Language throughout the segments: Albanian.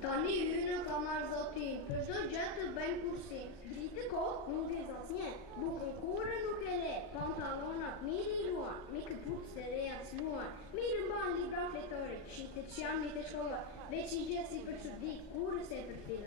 Tani ynë ka marrë zotim, për çdo gjë të bëjmë kursim. Dritë kot nuk ndez asnjëherë, bukën kurrë nuk e le, pantallonat mirë i ruan, me këpucët e reja s'luan, mirë mban libra fletore, shite që janë mjete shkollore, veç një gjë si për çudi, kurrë s'e përfill.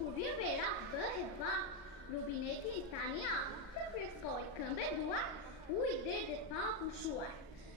Kur vjen vera, bëhet vapë, rubinetin Tani hap, të freskojë këmbë e duar, uji derdhet pa pushuar,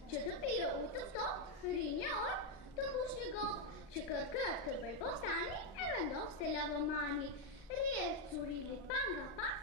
që të pijë ujë të ftohtë, rri një orë, Të mbushë një gotë që kër kër të bëjë bostani e vendos te lavamani. Rrjedh curili pak nga pak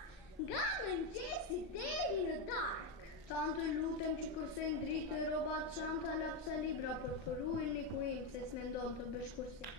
nga mëngjesi deri në darkë. Tan të lutem që kursen dritë, rroba, çanta, lapsa, libra, por për ujin miku im pse s'mendon të bësh kursim.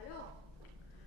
Alo.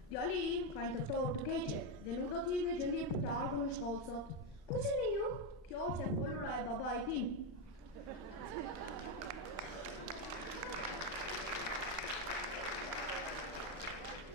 Djali im ka një të ftohtë të keqe dhe nuk do të jetë në gjendje për të ardhur në shkollë sot. Kush jeni ju? Kjo është e folura e babait tim.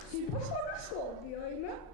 Si po shkon në shkollë, djali im?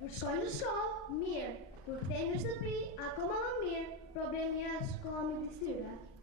Kur shkoj në shkollë, mirë. Kur kthehem në shtëpi, akoma më mirë. Problemi është koha midis tyre.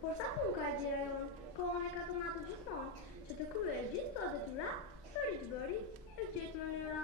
Por sa punë ka Edlira jonë, kohën e ka të matur gjithmonë, që të kryejë gjithë këto detyra, sërish bëri, është gjetë mënyra.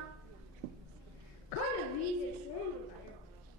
Ka në vizje shumë për ta jo,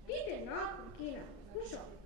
ditë e natë për kina, në shumë.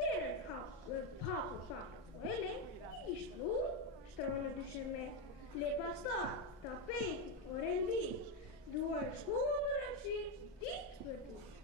Tere në hapë, në papë, në papë, në ele, i shtu, shtron në dysheme, le pastër, tapeti, orendi, duar shkullë në rëfshi, ditë për ditë.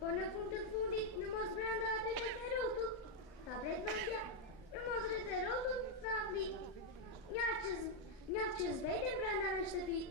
Por në fund të fundit, në mos brenda rreth e rrotull, ta brejt më tja, në mos rreth e rrotull, në avli, mjaft që s'mbetet brenda në shtëpi,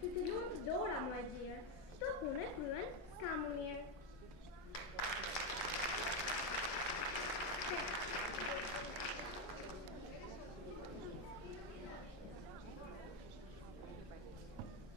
të të lumtë dora moj Edlirë, të punë e kryen, s'ka më mirë.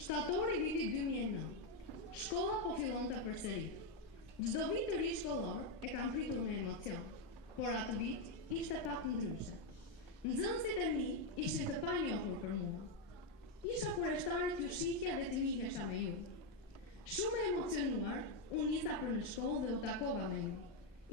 Shtator i vitit dy mijë e nëntë, shkolla po fillonte përsëri. Çdo vit të ri shkollor e kam pritur me emocion, por atë vit ishte pak ndryshe. Nxënësit e mi ishin të panjohur për mua. Isha kureshtare t'ju shihja dhe të njihesha me ju. Shumë e emocionuar, u nisa për në shkollë dhe u takova me ju.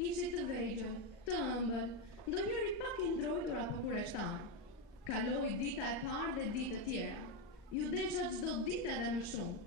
Ishit të vegjël, të ëmbël, ndonjëri pak i ndrojtur apo kureshtar. Kaloi dita e parë dhe ditë të tjera. Ju desha çdo ditë edhe më shumë.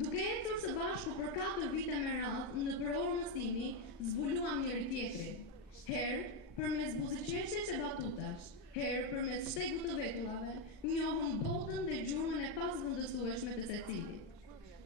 Duke ecur së bashku për katër vite me radhë nëpër orë mësimi zbuluam njëri-tjetrin. Herë, përmes buzëqeshjesh e batutash, herë përmes shtegut të vetullave, njohëm botën dhe gjurmën e pazëvendësueshme të secilit.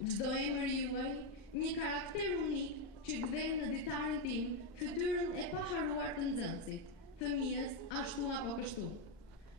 Çdo emër i juaj, një karakter unik që gdhend në ditarin tim fytyrën e paharruar të nxënësit, fëmijës ashtu apo kështu.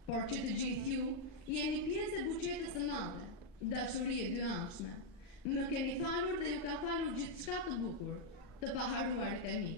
Por që të gjithë ju jeni pjesë e buqetës së madhe, dashuri e dyanshme. Më keni falur dhe ju kam falur gjithçka të bukur, të paharruarit e mi.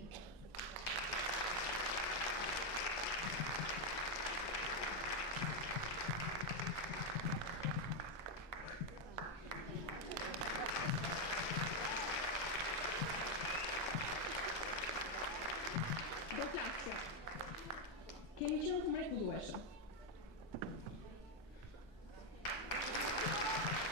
Keni qenë të mrekullueshëm.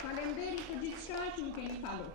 Faleminderit për gjithçka që më keni falur.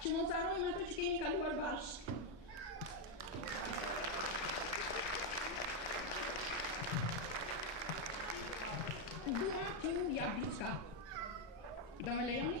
Që të mos harrojmë atë që kemi kaluar bashkë. Dua t'ju jap diçka. Do më lejoni?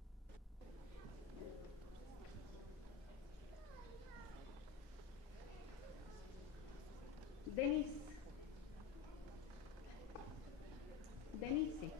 Denis. Denisi.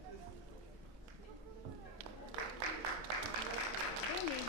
Denis.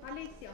Alessio.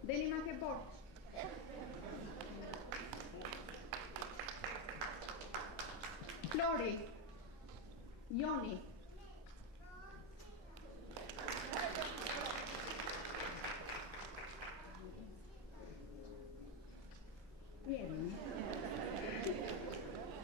Deni ma che borç. Flori, Joni,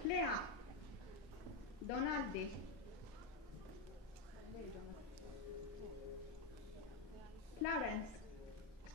Lea, Donaldi, Florence,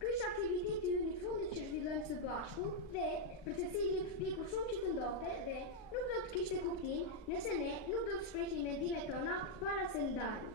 Ky është aktiviteti ynë i fundit që zhvillojmë së bashku dhe për të cilin jemi përpjekur shumë që të ndodhte dhe nuk do të kishte kuptim nëse ne nuk do të shprehnim mendimet tona para se të ndahemi.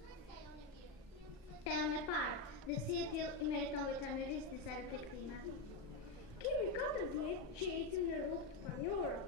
Kjo është ndarja jonë e parë dhe si e tillë i meriton veçanërisht disa reflektime. Kemi katër vjet që ecim në rrugë të panjohura.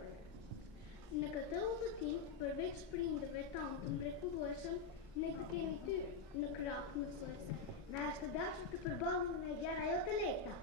Në këtë udhëtim, përveç prindërve tanë të mrekullueshëm, ne të kemi ty në krah, mësuese. Na është dashur të përballemi me gjëra jo të lehta,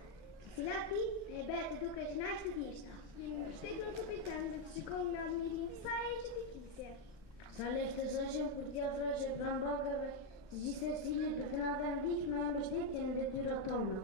të cilat ti na i bëje të dukeshin aq të thjeshta. Jemi mbështetur në të pikëlënë dhe të shikojmë me admirim sa herë që ti flisje. Sa lehtësoheshim kur ti afroheshe pranë bankave të gjithsecilit për të na dhënë ndihmë e mbështetje në detyrat tona.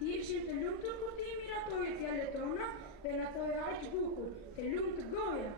Sa ishim të lumtur kur ti i miratoje fjalët tona dhe na thoje aq bukur, të lumtë goja!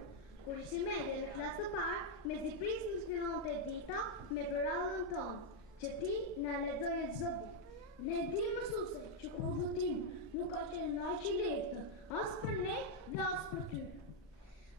Kur ishim ende në klasë të parë, mezi prisnim të fillonte dita me përrallën tonë, që ti na lexoje çdo ditë. Ne e dimë mësuese që ky udhëtim nuk ka qenë aq i lehtë as për ne dhe as për ty.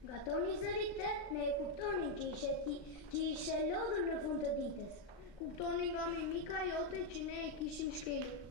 Nga toni i zërit ne e kuptonim që ishe ti që ishe lodhur në fund të ditës. E kuptonim nga mimika jote që ne e kishim shkelur.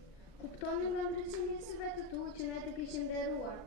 Kuptonim nga ndryshimi i syve të tu që ne të kishim ndërruar.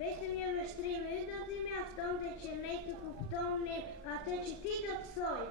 Vetëm një vështrim yt do të mjaftonte që ne të kuptonim atë që ti do të thoje.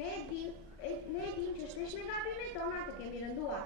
Ne e dimë, ne e dimë që shpesh me gabimet tona të kemi rënduar.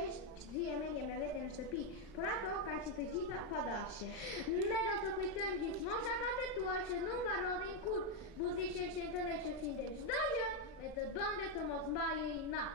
Dhe që ti i merrje me vete në shtëpi, por ato kanë qenë të gjitha pa dashje. Ne do të kujtojmë gjithmonë shakatë e tua që nuk mbaronin kurrë, buzëqeshjen tënde që zbuste çdo gjë e të bënte të mos mbaje inat.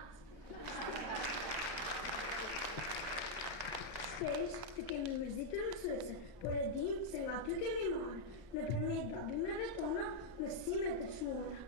Shpesh të kemi mërzitur mësuese, por e dimë se nga ty kemi marrë, nëpërmjet gabimeve tona, mësime të çmuara.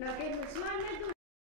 Na ke mësuar me durim.